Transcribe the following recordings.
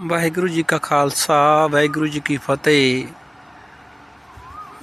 ਵਾਹਿਗੁਰੂ ਜੀ ਕਾ ਖਾਲਸਾ, ਵਾਹਿਗੁਰੂ ਜੀ ਕੀ ਫਤਿਹ।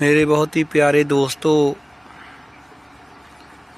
ਮੇਰੇ ਬਹੁਤ ਹੀ ਪਿਆਰੇ ਦੋਸਤੋ,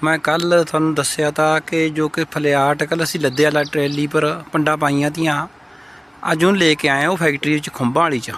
ਮੈਂ ਕੱਲ ਤੁਹਾਨੂੰ ਦੱਸਿਆ ਤਾਂ ਕਿ ਜੋ ਕਿ ਫਲਿਆਟ ਕੱਲ ਅਸੀਂ ਲੱਦੇ ਵਾਲਾ ਟਰੈਲੀ ਪਰ ਪੰਡਾ ਪਾਈਆਂ ਤੀਆਂ। ਅੱਜ ਉਹਨੂੰ ਲੈ ਕੇ ਆਏ ਉਹ ਫੈਕਟਰੀ ਵਿੱਚ ਖੁੰਭਾਂ ਵਾਲੀ ਚ।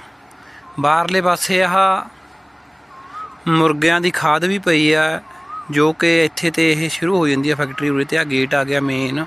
ਬਾਹਰਲੇ ਪਾਸੇ ਆਹ ਮੁਰਗਿਆਂ ਦੀ ਖਾਦ ਵੀ ਪਈ ਆ, ਜੋ ਕਿ ਇੱਥੇ ਤੇ ਇਹ ਸ਼ੁਰੂ ਹੋ ਜਾਂਦੀ ਹੈ ਫੈਕਟਰੀ ਉਰੇ ਤੇ ਆ ਗੇਟ ਆ ਗਿਆ ਮੇਨ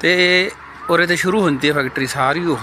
ਤੇ ਉਰੇ ਤੇ ਸ਼ੁਰੂ ਹੁੰਦੀ ਹੈ ਫੈਕਟਰੀ ਸਾਰੀ ਉਹ।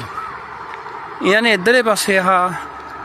ਇਹਨਾਂ ਨੇ ਇਧਰਲੇ ਪਾਸੇ ਆ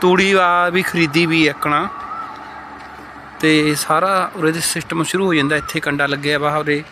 ਤੂੜੀ ਆ ਵੀ ਖਰੀਦੀ ਵੀ ਇੱਕਣਾ। ਤੇ ਸਾਰਾ ਉਰੇ ਦੇ ਸਿਸਟਮ ਸ਼ੁਰੂ ਹੋ ਜਾਂਦਾ, ਇੱਥੇ ਕੰਡਾ ਲੱਗਿਆ ਵਾ ਉਰੇ।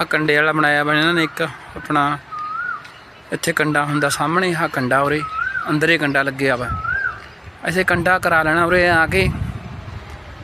ਆ ਕੰਡੇ ਵਾਲਾ ਬਣਾਇਆ ਵਾ ਇਹਨਾਂ ਨੇ ਇੱਕ, ਆਪਣਾ ਇੱਥੇ ਕੰਡਾ ਹੁੰਦਾ ਸਾਹਮਣੇ, ਆਹ ਕੰਡਾ ਉਰੇ, ਅੰਦਰੇ ਕੰਡਾ ਲੱਗਿਆ ਵਾ। ਐਸੇ ਕੰਡਾ ਕਰਾ ਲੈਣਾ ਉਰੇ ਆ ਕੇ।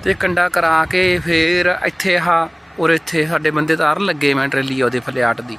ਤੇ ਕੰਡਾ ਕਰਾ ਕੇ ਫੇਰ ਇੱਥੇ ਆ ਉਰੇ ਇੱਥੇ ਸਾਡੇ ਬੰਦੇ ਤਾਰਨ ਲੱਗੇ ਮੈਂ ਟਰੈਲੀ ਉਹਦੇ ਫਲਿਆਟ ਦੀ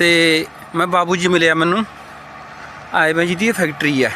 ਤੇ ਮੈਂ ਬਾਬੂ ਜੀ ਮਿਲਿਆ ਮੈਨੂੰ। ਆਏ ਮੈਂ ਜੀ ਦੀ ਇਹ ਫੈਕਟਰੀ ਹੈ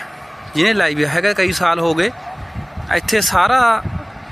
ਜਿਹਨੇ ਲਾਈ ਵੀ ਹੈਗਾ ਕਈ ਸਾਲ ਹੋ ਗਏ। ਇੱਥੇ ਸਾਰਾ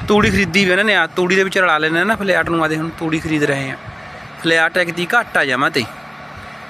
ਤੂੜੀ ਖਰੀਦੀ ਵੀ ਇਹਨਾਂ ਨੇ ਆ। ਤੂੜੀ ਦੇ ਵਿੱਚ ਰਲਾ ਲੈਣਾ ਨਾ, ਫਲੈਟ ਨੂੰ ਆਦੇ ਹੁਣ ਤੂੜੀ ਖਰੀਦ ਰਹੇ ਆ। ਫਲੈਟ ਇੱਕ ਦੀ ਘੱਟ ਆ ਜਾਵਾਂ ਤੇ।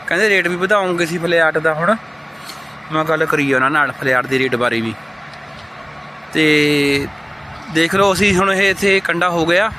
ਕਹਿੰਦੇ ਰੇਟ ਵੀ ਵਧਾਉਂਗੇ ਸੀ ਫਲੈਟ ਦਾ ਹੁਣ। ਮੈਂ ਗੱਲ ਕਰੀ ਉਹਨਾਂ ਨਾਲ ਫਲੈਟ ਦੇ ਰੇਟ ਬਾਰੇ ਵੀ। ਤੇ ਦੇਖ ਲਓ ਅਸੀਂ ਹੁਣ ਇਹ ਇੱਥੇ ਕੰਡਾ ਹੋ ਗਿਆ।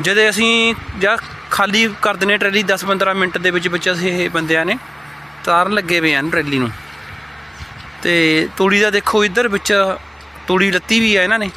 ਜਦੋਂ ਅਸੀਂ ਜਾਂ ਖਾਲੀ ਕਰ ਦਿੰਦੇ ਟਰੈਲੀ 10-15 ਮਿੰਟ ਦੇ ਵਿੱਚ ਵਿੱਚ ਅਸੀਂ ਇਹ ਬੰਦਿਆਂ ਨੇ ਤਾਰਨ ਲੱਗੇ ਪਏ ਹਨ ਟਰੈਲੀ ਨੂੰ। ਤੇ ਤੂੜੀ ਦਾ ਦੇਖੋ ਇੱਧਰ ਵਿੱਚ ਤੂੜੀ ਲੱਤੀ ਵੀ ਆ ਇਹਨਾਂ ਨੇ।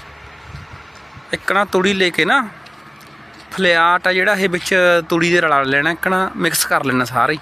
ਇੱਕਣਾ ਤੂੜੀ ਲੈ ਕੇ ਨਾ ਫਲਿਆਟ ਆ ਜਿਹੜਾ ਇਹ ਵਿੱਚ ਤੂੜੀ ਦੇ ਰਲਾ ਲੈਣਾ, ਇੱਕਣਾ ਮਿਕਸ ਕਰ ਲੈਣਾ ਸਾਰਾ। ਹੀ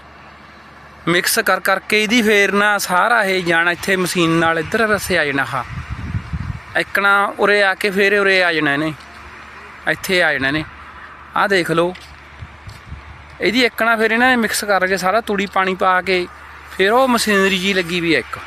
ਮਿਕਸ ਕਰ ਕਰਕੇ ਇਹਦੀ ਫੇਰ ਨਾ ਸਾਰਾ ਇਹ ਜਾਣਾ ਇੱਥੇ ਮਸ਼ੀਨ ਨਾਲ ਇੱਧਰ ਰਸੇ ਆ ਜਾਣਾ ਆਹ। ਇੱਕਣਾ ਉਰੇ ਆ ਕੇ ਫੇਰ ਉਰੇ ਆ ਜਾਣਾ ਇਹਨੇ। ਇੱਥੇ ਆ ਜਾਣਾ ਨੇ ਆਹ ਦੇਖ ਲਓ। ਇਹਦੀ ਇੱਕ ਨਾ ਫਿਰ ਇਹਨਾਂ ਨੇ ਮਿਕਸ ਕਰਕੇ ਸਾਰਾ ਤੂੜੀ ਪਾਣੀ ਪਾ ਕੇ ਫਿਰ ਉਹ ਮਸ਼ੀਨਰੀ ਜੀ ਲੱਗੀ ਵੀ ਆ ਇੱਕ।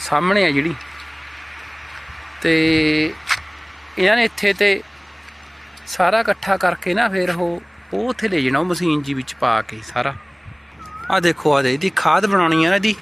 ਸਾਹਮਣੇ ਆ ਜਿਹੜੀ। ਤੇ ਇਹਨਾਂ ਨੇ ਇੱਥੇ ਤੇ ਸਾਰਾ ਇਕੱਠਾ ਕਰਕੇ ਨਾ ਫਿਰ ਉਹ ਉਹ ਉੱਥੇ ਲੈ ਜਾਣਾ ਉਹ ਮਸ਼ੀਨ ਜੀ ਵਿੱਚ ਪਾ ਕੇ ਸਾਰਾ। ਆ ਦੇਖੋ ਆ ਦੇ, ਇਹਦੀ ਖਾਦ ਬਣਾਉਣੀ ਆ ਨਾ ਇਹਦੀ।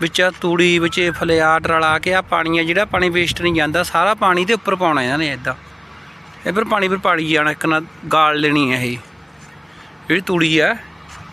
ਵਿੱਚ ਤੂੜੀ, ਵਿੱਚ ਇਹ ਫਲਿਆਟ ਰਲਾ ਕੇ ਆ ਪਾਣੀ ਆ ਜਿਹੜਾ ਪਾਣੀ ਵੇਸਟ ਨਹੀਂ ਜਾਂਦਾ, ਸਾਰਾ ਪਾਣੀ ਦੇ ਉੱਪਰ ਪਾਉਣਾ ਇਹਨਾਂ ਨੇ ਇਦਾਂ ਇਹ ਫਿਰ ਪਾਣੀ ਫਿਰ ਪਾਲੀ ਜਾਣਾ, ਇੱਕ ਨਾ ਗਾਲ ਲੈਣੀ ਹੈ ਇਹ। ਜਿਹੜੀ ਤੂੜੀ ਆ।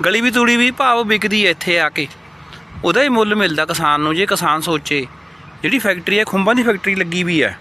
ਗਲੀ ਵੀ ਤੂੜੀ ਵੀ, ਭਾਵ ਵਿਕਦੀ ਹੈ ਇੱਥੇ ਆ ਕੇ। ਉਹਦਾ ਹੀ ਮੁੱਲ ਮਿਲਦਾ ਕਿਸਾਨ ਨੂੰ, ਜੇ ਕਿਸਾਨ ਸੋਚੇ। ਜਿਹੜੀ ਫੈਕਟਰੀ ਹੈ ਖੁੰਬਾਂ ਦੀ ਫੈਕਟਰੀ ਲੱਗੀ ਵੀ ਹੈ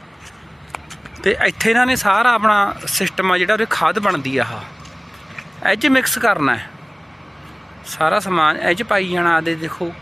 ਤੇ ਇੱਥੇ ਇਹਨਾਂ ਨੇ ਸਾਰਾ ਆਪਣਾ ਸਿਸਟਮ ਆ, ਜਿਹੜਾ ਉਹਦੇ ਖਾਦ ਬਣਦੀ ਆ ਆਹ। ਇਹ ਮਿਕਸ ਕਰਨਾ ਹੈ। ਸਾਰਾ ਸਮਾਨ ਇਹ ਪਾਈ ਜਾਣਾ ਆਦੇ ਦੇਖੋ।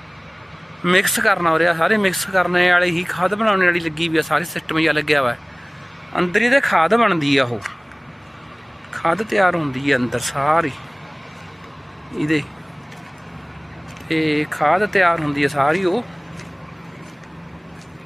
ਮਿਕਸ ਕਰਨਾ ਹੋ ਰਿਹਾ ਸਾਰੇ ਮਿਕਸ ਕਰਨੇ ਵਾਲੇ ਹੀ ਖਾਦ ਬਣਾਉਣ ਵਾਲੀ ਲੱਗੀ ਵੀ ਆ, ਸਾਰੇ ਸਿਸਟਮ ਜਿਹਾ ਲੱਗਿਆ ਵਾ। ਅੰਦਰ ਇਹਦੇ ਖਾਦ ਬਣਦੀ ਆ ਉਹ। ਖਾਦ ਤਿਆਰ ਹੁੰਦੀ ਹੈ ਅੰਦਰ ਸਾਰੀ। ਇਹਦੇ। ਤੇ ਖਾਦ ਤਿਆਰ ਹੁੰਦੀ ਹੈ ਸਾਰੀ ਉਹ।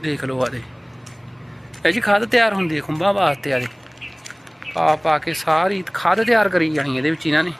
ਦੇਖ ਲਓ ਆਦੇ ਇਹ ਜੀ ਖਾਦ ਤਿਆਰ ਹੁੰਦੀ ਹੈ ਖੁੰਭਾਂ ਵਾਸਤੇ ਆਦੇ ਪਾ ਪਾ ਕੇ ਸਾਰੀ ਖਾਦ ਤਿਆਰ ਕਰੀ ਜਾਣੀ ਇਹਦੇ ਵਿੱਚ ਇਹਨਾਂ ਨੇ।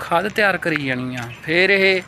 ਖਾਦ ਤਿਆਰ ਕਰੀ ਜਾਣੀ ਆ। ਫਿਰ ਇਹ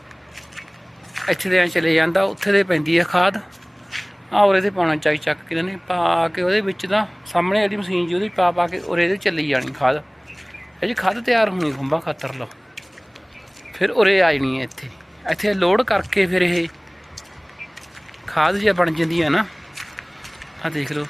ਇੱਥੇ ਦੇ ਚਲੇ ਜਾਂਦਾ, ਉੱਥੇ ਦੇ ਪੈਂਦੀ ਹੈ ਖਾਦ। ਆ ਉਰੇ ਤੇ ਪਾਉਣਾ ਚਾਹੀ ਚੱਕ ਕੇ ਇਹਨਾਂ ਨੇ ਪਾ ਕੇ ਉਹਦੇ ਵਿੱਚ ਦਾ ਸਾਹਮਣੇ ਜਿਹੜੀ ਮਸ਼ੀਨ ਜੀ ਉਹਦੀ ਪਾ ਪਾ ਕੇ ਉਰੇ ਦੇ ਚੱਲੀ ਜਾਣੀ ਖਾਦ। ਇਹ ਜੀ ਖਾਦ ਤਿਆਰ ਹੋਣੀ ਖੁੰਬਾਂ ਖਾਤਰ ਲਓ। ਫਿਰ ਉਰੇ ਆ ਜਾਣੀ ਹੈ ਇੱਥੇ। ਇੱਥੇ ਲੋਡ ਕਰਕੇ ਫਿਰ ਇਹ ਖਾਦ ਜਿਹਾ ਬਣ ਜਾਂਦੀ ਹੈ ਨਾ। ਆ ਦੇਖ ਲਓ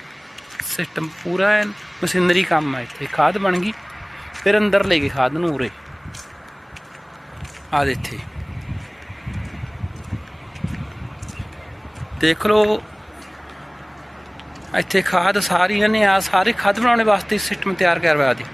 ਸਿਸਟਮ ਪੂਰਾ ਐਨ ਮਸ਼ੀਨਰੀ ਕੰਮ ਆ ਇੱਥੇ। ਖਾਦ ਬਣ ਗਈ, ਫਿਰ ਅੰਦਰ ਲੈ ਗਏ ਖਾਦ ਨੂੰ ਉਰੇ। ਆ ਦੇ ਇੱਥੇ ਦੇਖ ਲਓ, ਇੱਥੇ ਖਾਦ ਸਾਰੀ ਇਹਨਾਂ ਨੇ ਆ, ਸਾਰੇ ਖਾਦ ਬਣਾਉਣ ਵਾਸਤੇ ਸਿਸਟਮ ਤਿਆਰ ਕਰਵਾਇਆ ਦੀ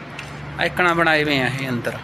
ਆਇਕਣਾ ਬਣਾਏ ਹੋਏ ਆ ਇਹ ਅੰਦਰ।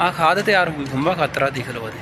ਆ ਖਾਦ ਤਿਆਰ ਹੋਈ ਖੁੰਬਾ ਖਾਤਰਾ ਦਿਖ ਲਓ ਇਹਦੇ।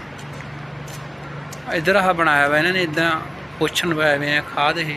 ਇਧਰ ਆ ਬਣਾਇਆ ਵਾ ਇਹਨਾਂ ਨੇ, ਇਦਾਂ ਪੋਛਣ ਪਾਏ ਹੋਏ ਖਾਦ ਇਹ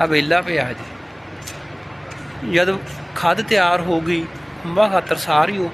ਆ ਵੇਲਾ ਪਿਆ ਜੀ ਜਦ ਖਾਦ ਤਿਆਰ ਹੋ ਗਈ ਖੁੰਬਾ ਖਾਤਰ ਸਾਰੀ ਉਹ।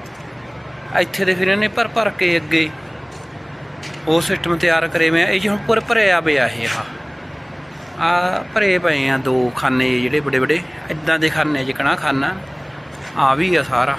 ਇੱਥੇ ਦੇ ਫਿਰ ਇਹਨੇ ਭਰ ਭਰ ਕੇ ਅੱਗੇ ਉਹ ਸਿਸਟਮ ਤਿਆਰ ਕਰੇ ਹੋਏ ਇਹ ਜੀ ਹੁਣ ਪੂਰ ਭਰਿਆ ਪਿਆ ਇਹ ਆ ਆ ਭਰੇ ਪਏ ਆ ਦੋ ਖਾਨੇ ਜਿਹੜੇ ਬੜੇ ਬੜੇ ਇਦਾਂ ਦੇ ਖਾਨੇ ਜਿਕਣਾ ਖਾਨਾ, ਆ ਵੀ ਆ ਸਾਰਾ।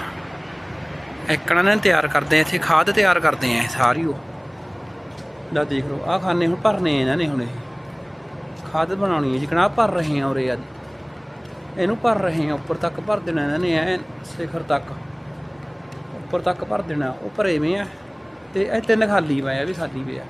ਇੱਕਣਾ ਨੇ ਤਿਆਰ ਕਰਦੇ ਆ, ਇੱਥੇ ਖਾਦ ਤਿਆਰ ਕਰਦੇ ਆ ਸਾਰੀ ਉਹ। ਦਾ ਦੇਖ ਲਓ ਆ ਖਾਨੇ ਹੁਣ ਭਰਨੇ ਇਹਨਾਂ ਨੇ ਹੁਣ ਖਾਦ ਬਣਾਉਣੀ ਹੈ ਜਿਕਣਾ ਭਰ ਰਹੇ ਆ ਉਰੇ ਅੱਜ। ਇਹਨੂੰ ਭਰ ਰਹੇ ਆ, ਉੱਪਰ ਤੱਕ ਭਰ ਦੇਣਾ ਇਹਨਾਂ ਨੇ, ਐ ਸਿਖਰ ਤੱਕ। ਉੱਪਰ ਤੱਕ ਭਰ ਦੇਣਾ, ਉਹ ਭਰੇ ਵੇ ਆ। ਤੇ ਇਹ ਤਿੰਨ ਖਾਲੀ ਪਏ ਵੀ ਖਾਲੀ ਪਿਆ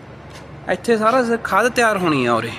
ਇੱਥੇ ਸਾਰਾ ਖਾਦ ਤਿਆਰ ਹੋਣੀ ਆ ਉਰੇ।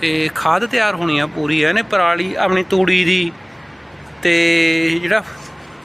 ਤੇ ਖਾਦ ਤਿਆਰ ਹੋਣੀ ਆ ਪੂਰੀ, ਇਹਨੇ ਪਰਾਲੀ ਆਪਣੀ ਤੂੜੀ ਦੀ ਤੇ ਜਿਹੜਾ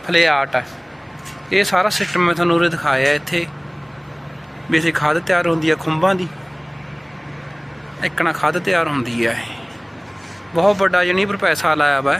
ਫਲਿਆਟ ਆ। ਇਹ ਸਾਰਾ ਸਿਸਟਮ ਮੈਂ ਤੁਹਾਨੂੰ ਉਰੇ ਦਿਖਾਇਆ ਇੱਥੇ ਵੀ ਇਸੇ ਖਾਦ ਤਿਆਰ ਹੁੰਦੀ ਆ ਖੁੰਬਾਂ ਦੀ। ਇੱਕਣਾ ਖਾਦ ਤਿਆਰ ਹੁੰਦੀ ਆ ਇਹ। ਬਹੁਤ ਵੱਡਾ ਜਣੀ ਪਰ ਪੈਸਾ ਲਾਇਆ ਵਾ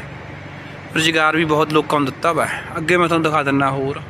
ਰੁਜ਼ਗਾਰ ਵੀ ਬਹੁਤ ਲੋਕਾਂ ਨੂੰ ਦਿੱਤਾ ਵਾ ਅੱਗੇ ਮੈਂ ਤੁਹਾਨੂੰ ਦਿਖਾ ਦਿੰਦਾ ਹੋਰ।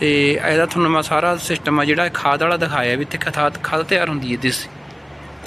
ਤੇ ਇਹਦਾ ਤੁਹਾਨੂੰ ਮੈਂ ਸਾਰਾ ਸਿਸਟਮ ਆ ਜਿਹੜਾ ਖਾਦ ਵਾਲਾ ਦਿਖਾਇਆ ਵੀ ਇੱਥੇ ਖਾਦ ਖਾਦ ਤਿਆਰ ਹੁੰਦੀ ਹੈ ਦੇਸੀ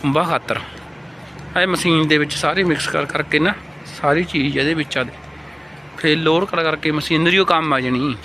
ਖੁੰਬਾਂ ਖਾਤਰ। ਇਹ ਮਸ਼ੀਨ ਦੇ ਵਿੱਚ ਸਾਰੀ ਮਿਕਸ ਕਰ ਕਰਕੇ ਨਾ ਸਾਰੀ ਚੀਜ਼ ਇਹਦੇ ਵਿੱਚ ਆ ਦੇ। ਫਿਰ ਲੋਡ ਕਰ ਕਰਕੇ ਮਸ਼ੀਨਰੀ ਉਹ ਕੰਮ ਆ ਜਾਣੀ।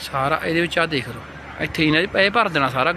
ਸਾਰਾ ਇਹਦੇ ਵਿੱਚ ਆ ਦੇਖ ਲਓ। ਇੱਥੇ ਇਹਨਾਂ ਦੇ ਪੈਸੇ ਭਰ ਦੇਣਾ ਸਾਰਾ,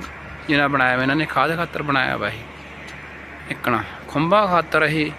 ਜਿਹੜਾ ਬਣਾਇਆ ਵਾ ਇਹਨਾਂ ਨੇ, ਖਾਦ ਖਾਤਰ ਬਣਾਇਆ ਵਾ ਇਹ। ਇੱਕਣਾ ਖੁੰਬਾਂ ਖਾਤਰ ਇਹ।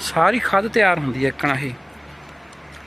ਸਾਰੀ ਖਾਦ ਤਿਆਰ ਹੁੰਦੀ ਹੈ ਇੱਕਣਾ ਇਹ।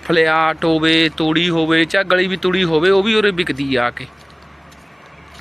ਫਲਿਆਟ ਹੋਵੇ ਤੂੜੀ ਹੋਵੇ, ਚਾਹ ਗਲੀ ਵੀ ਤੂੜੀ ਹੋਵੇ, ਉਹ ਵੀ ਉਰੇ ਵਿਕਦੀ ਆ ਕੇ।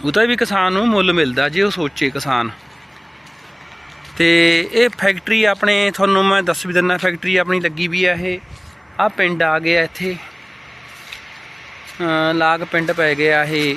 ਉਹਦਾ ਵੀ ਕਿਸਾਨ ਨੂੰ ਮੁੱਲ ਮਿਲਦਾ ਜੇ ਉਹ ਸੋਚੇ ਕਿਸਾਨ। ਤੇ ਇਹ ਫੈਕਟਰੀ ਆਪਣੇ, ਤੁਹਾਨੂੰ ਮੈਂ ਦੱਸ ਵੀ ਦਿੰਦਾ ਫੈਕਟਰੀ ਆਪਣੀ ਲੱਗੀ ਵੀ ਆ ਇਹ। ਆ ਪਿੰਡ ਆ ਗਿਆ ਇੱਥੇ। ਲਾਗ ਪਿੰਡ ਪੈ ਗਿਆ ਇਹ।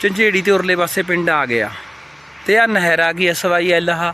ਝੰਝੇੜੀ ਤੇ ਉਰਲੇ ਪਾਸੇ ਪਿੰਡ ਆ ਗਿਆ। ਤੇ ਆ ਨਹਿਰ ਆ ਗਈ ਐਸਵਾਈਐਲ ਆ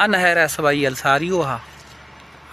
ਆ ਨਹਿਰ ਐਸਵਾਈਐਲ ਸਾਰੀ ਉਹ ਆ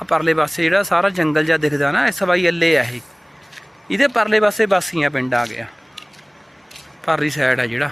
ਆ ਪਰਲੇ ਪਾਸੇ ਜਿਹੜਾ ਸਾਰਾ ਜੰਗਲ ਜਿਹਾ ਦਿਖਦਾ ਨਾ ਐਸਵਾਈਐਲ ਆ ਇਹ। ਇਹਦੇ ਪਰਲੇ ਪਾਸੇ ਬਾਸੀਆਂ ਪਿੰਡ ਆ ਗਿਆ। ਪਰਲੀ ਸਾਈਡ ਆ ਜਿਹੜਾ।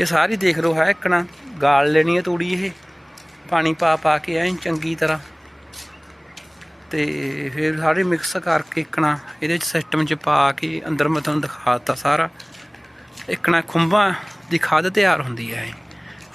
ਇਹ ਸਾਰੀ ਦੇਖ ਲਓ ਹੈ ਇੱਕਣਾ ਗਾਲ ਲੈਣੀ ਹੈ ਤੂੜੀ ਇਹ। ਪਾਣੀ ਪਾ ਪਾ ਕੇ ਐਂ ਚੰਗੀ ਤਰ੍ਹਾਂ। ਤੇ ਫਿਰ ਸਾਰੇ ਮਿਕਸ ਕਰਕੇ ਇੱਕਣਾ, ਇਹਦੇ ਚ ਸਿਸਟਮ ਚ ਪਾ ਕੇ ਅੰਦਰ ਮੈਂ ਤੁਹਾਨੂੰ ਦਿਖਾਤਾ ਸਾਰਾ। ਇੱਕਣਾ ਖੁੰਭਾਂ ਦੀ ਖਾਦ ਤਿਆਰ ਹੁੰਦੀ ਹੈ ਇਹ।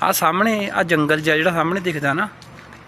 ਆ ਸਾਹਮਣੇ ਆ ਜੰਗਲ ਜਿਹਾ ਜਿਹੜਾ ਸਾਹਮਣੇ ਦਿਖਦਾ ਨਾ,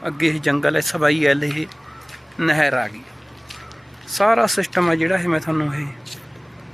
ਅੱਗੇ ਇਹ ਜੰਗਲ ਐਸ ਵਾਈ ਐਲ ਇਹ ਨਹਿਰ ਆ ਗਈ। ਸਾਰਾ ਸਿਸਟਮ ਆ ਜਿਹੜਾ ਇਹ ਮੈਂ ਤੁਹਾਨੂੰ ਇਹ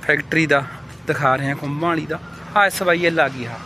ਫੈਕਟਰੀ ਦਾ ਦਿਖਾ ਰਿਹਾ, ਖੁੰਭਾਂ ਵਾਲੀ ਦਾ। ਆ ਐਸ ਵਾਈ ਐਲ ਆ ਗਈ ਆ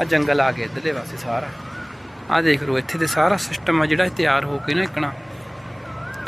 ਆ ਜੰਗਲ ਆ ਗਿਆ, ਇੱਧਰਲੇ ਪਾਸੇ ਸਾਰਾ। ਆ ਦੇਖ ਲਓ, ਇੱਥੇ ਤੇ ਸਾਰਾ ਸਿਸਟਮ ਆ ਜਿਹੜਾ ਇਹ ਤਿਆਰ ਹੋ ਕੇ ਨਾ ਇੱਕਣਾ।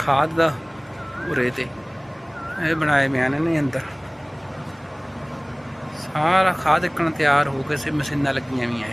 ਖਾਦ ਦਾ ਉਰੇ ਤੇ। ਇਹ ਬਣਾਏ ਮਿਆਂ ਨੇ ਅੰਦਰ। ਸਾਰਾ ਖਾਦ ਇੱਕਣ ਤਿਆਰ ਹੋ ਕੇ ਸੇ ਮਸ਼ੀਨਾਂ ਲੱਗੀਆਂ ਵੀ ਐ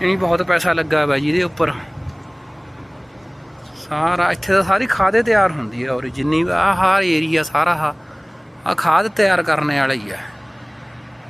ਯਾਨੀ ਬਹੁਤ ਪੈਸਾ ਲੱਗਾ ਬਾਈ ਜੀ ਇਹਦੇ ਉੱਪਰ। ਸਾਰਾ ਇੱਥੇ ਤਾਂ ਸਾਰੀ ਖਾਦੇ ਤਿਆਰ ਹੁੰਦੀ ਹੈ ਔਰ ਜਿੰਨੀ ਆਹ ਹਰ ਏਰੀਆ ਸਾਰਾ ਆ ਆ ਖਾਦ ਤਿਆਰ ਕਰਨ ਵਾਲਾ ਹੀ ਆ।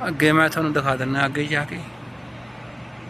ਅੱਗੇ ਮੈਂ ਤੁਹਾਨੂੰ ਦਿਖਾ ਦਿੰਦਾ ਅੱਗੇ ਜਾ ਕੇ।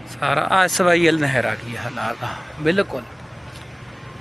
ਸਾਰਾ ਆ ਐਸਵਾਈਐਲ ਨਹਿਰ ਆ ਗਈ ਆ ਨਾਲ ਬਿਲਕੁਲ।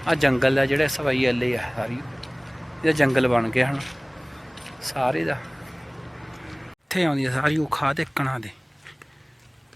ਆ ਜੰਗਲ ਆ ਸਵਾਈ ਐਸਵਾਈਐਲ ਆ ਸਾਰੀ। ਇਹ ਜੰਗਲ ਬਣ ਗਿਆ ਹੁਣ। ਸਾਰੇ ਦਾ। ਇੱਥੇ ਆਉਂਦੀ ਆ ਸਾਰੀ ਉਹ ਖਾਦ ਇੱਕਣਾ ਦੇ।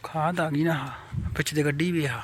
ਖਾਦ ਆ ਗਈ ਨਾ ਆਹ, ਵਿੱਚ ਦੇ ਗੱਡੀ ਵੀ ਆ।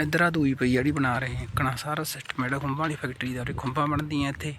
ਇੱਧਰ ਆ ਦੂਈ ਪਈ ਆ ਜਿਹੜੀ ਬਣਾ ਰਹੇ ਕਣਾ ਸਾਰਾ ਸਿਸਟਮ ਜਿਹੜਾ ਖੁੰਬਾਂ ਵਾਲੀ ਫੈਕਟਰੀ ਦਾ। ਉਹ ਖੁੰਬਾਂ ਬਣਦੀਆਂ ਇੱਥੇ।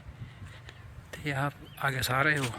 ਤੇ ਆ ਆ ਗਿਆ ਸਾਰੇ ਉਹ।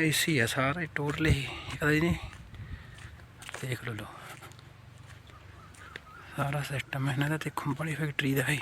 ਏਸੀ ਆ ਸਾਰੇ ਟੋਟਲੇ ਕਦੇ ਨਹੀਂ। ਦੇਖ ਲਓ। ਸਾਰਾ ਸਿਸਟਮ ਇਹਨਾਂ ਦਾ ਤੇ ਖੁੰਬਾਂ ਫੈਕਟਰੀ ਦਾ ਹੈ।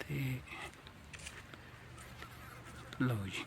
ਤੇ ਲਓ ਜੀ।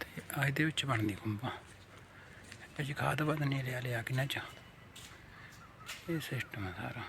ਤੇ ਆ ਇਹਦੇ ਵਿੱਚ ਬਣਦੀ ਖੁੰਬਾਂ ਇਹ 'ਚ ਖਾਦ ਬਦਨੀ ਲਿਆ ਲਿਆ ਕੇ ਚ ਇਹ ਸਿਸਟਮ ਹੈ ਸਾਰਾ।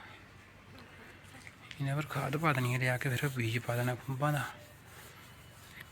ਇਹਨਾਂ ਪਰ ਖਾਦ ਪਾ ਦੇਣੀ ਲਿਆ ਕੇ ਫਿਰ ਬੀਜ ਪਾ ਦੇਣਾ ਖੁੰਬਾਂ ਦਾ।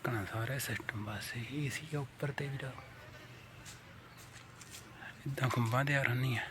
ਇੱਕਣਾ ਸਾਰਾ ਸਿਸਟਮ ਬਸ ਇਹ ਸੀ ਉੱਪਰ ਤੇ ਵੀਰਾ ਇਦਾਂ ਖੁੰਬਾਂ ਤਿਆਰ ਹੁੰਦੀਆਂ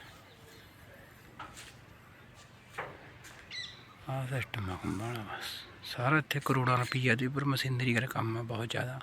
ਆਹ ਸਿਸਟਮ ਆ ਖੁੰਬਾਂ ਵਾਲਾ ਬਸ। ਸਾਰਾ ਇੱਥੇ ਕਰੋੜਾਂ ਰੁਪਈਆ ਦੇ ਉੱਪਰ ਮਸ਼ੀਨਰੀ ਦਾ ਕੰਮ ਆ ਬਹੁਤ ਜ਼ਿਆਦਾ।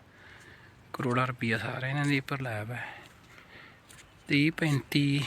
ਕਰੋੜਾਂ ਰੁਪਈਆ ਸਾਰਾ ਇਹਨਾਂ ਦੇ ਉੱਪਰ ਲਾਇਆ ਵਾ। ਤੀਹ 35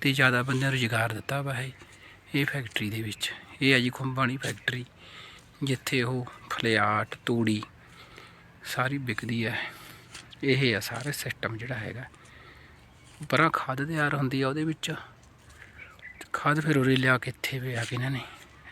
ਤੇ ਜ਼ਿਆਦਾ ਬੰਦਿਆਂ ਨੂੰ ਰੁਜ਼ਗਾਰ ਦਿੱਤਾ ਵਾ ਇਹ। ਇਹ ਫੈਕਟਰੀ ਦੇ ਵਿੱਚ। ਇਹ ਹੈ ਜੀ ਖੁੰਬਾਂ ਵਾਲੀ ਫੈਕਟਰੀ ਜਿੱਥੇ ਉਹ ਫਲਿਆਟ, ਤੂੜੀ ਸਾਰੀ ਵਿਕਦੀ ਹੈ। ਇਹ ਆ ਸਾਰੇ ਸਿਸਟਮ ਜਿਹੜਾ ਹੈਗਾ। ਪਰਾਂ ਖਾਦ ਤਿਆਰ ਹੁੰਦੀ ਆ ਉਹਦੇ ਵਿੱਚ। ਖਾਦ ਫਿਰ ਉਰੇ ਲਿਆ ਕੇ ਇੱਥੇ ਵੀ ਆ ਕੇ ਇਹਨਾਂ ਨੇ।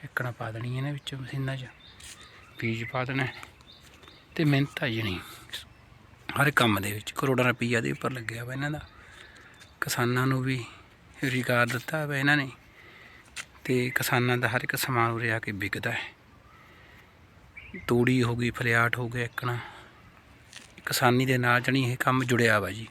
ਇੱਕਣਾ ਪਾ ਦੇਣੀ ਇਹਨਾਂ ਵਿੱਚ ਮਸ਼ੀਨਾਂ 'ਚ। ਬੀਜ ਪਾ ਦੇਣਾ। ਤੇ ਮਿਹਨਤ ਆ ਜਣੀ। ਹਰ ਕੰਮ ਦੇ ਵਿੱਚ ਕਰੋੜਾਂ ਰੁਪਈਆ ਦੇ ਉੱਪਰ ਲੱਗਿਆ ਵਾ ਇਹਨਾਂ ਦਾ। ਕਿਸਾਨਾਂ ਨੂੰ ਵੀ ਰੁਜ਼ਗਾਰ ਦਿੱਤਾ ਵਾ ਇਹਨਾਂ ਨੇ। ਤੇ ਕਿਸਾਨਾਂ ਦਾ ਹਰ ਇੱਕ ਸਮਾਨ ਉਰੇ ਆ ਕੇ ਵਿਕਦਾ ਹੈ। ਤੂੜੀ ਹੋ ਗਈ, ਫਲਿਆਟ ਹੋ ਗਿਆ, ਇੱਕਣਾ। ਕਿਸਾਨੀ ਦੇ ਨਾਲ ਜਣੀ ਇਹ ਕੰਮ ਜੁੜਿਆ ਵਾ ਜੀ।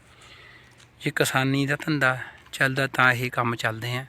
ਜੇ ਕਿਸਾਨੀ ਦਾ ਧੰਦਾ ਚੱਲਦਾ ਤਾਂ ਇਹ ਕੰਮ ਚੱਲਦੇ ਆ।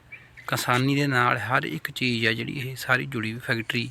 ਕਿਸਾਨੀ ਦੇ ਨਾਲ ਹਰ ਇੱਕ ਚੀਜ਼ ਆ ਜਿਹੜੀ ਇਹ ਸਾਰੀ ਜੁੜੀ ਵੀ ਫੈਕਟਰੀ।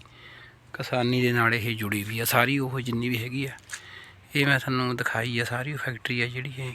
ਕਿਸਾਨੀ ਦੇ ਨਾਲ ਇਹ ਜੁੜੀ ਵੀ ਆ, ਸਾਰੀ ਉਹ ਜਿੰਨੀ ਵੀ ਹੈਗੀ ਆ। ਇਹ ਮੈਂ ਤੁਹਾਨੂੰ ਦਿਖਾਈ ਆ, ਸਾਰੀ ਫੈਕਟਰੀ ਆ ਜਿਹੜੀ ਇਹ।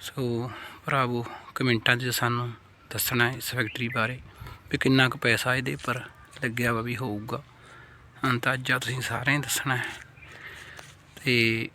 ਸੋ ਭਰਾਵੋ, ਕਮੈਂਟਾਂ 'ਚ ਸਾਨੂੰ ਦੱਸਣਾ ਇਸ ਫੈਕਟਰੀ ਬਾਰੇ ਵੀ ਕਿੰਨਾ ਕੁ ਪੈਸਾ ਇਹਦੇ ਪਰ ਲੱਗਿਆ ਵਾ ਵੀ ਹੋਊਗਾ। ਅੰਦਾਜ਼ਾ ਤੁਸੀਂ ਸਾਰਿਆਂ ਦੱਸਣਾ। ਹੈ ਤੇ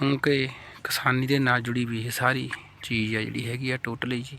ਕਿਉਂਕਿ ਕਿਸਾਨੀ ਦੇ ਨਾਲ ਜੁੜੀ ਵੀ ਇਹ ਸਾਰੀ ਚੀਜ਼ ਆ ਜਿਹੜੀ ਹੈਗੀ ਆ ਟੋਟਲੀ ਜੀ।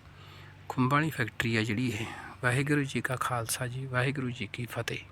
ਖੁੰਬਾਂ ਵਾਲੀ ਫੈਕਟਰੀ ਆ ਜਿਹੜੀ ਇਹ। ਵਾਹਿਗੁਰੂ ਜੀ ਕਾ ਖਾਲਸਾ ਜੀ, ਵਾਹਿਗੁਰੂ ਜੀ ਕੀ ਫਤਿਹ।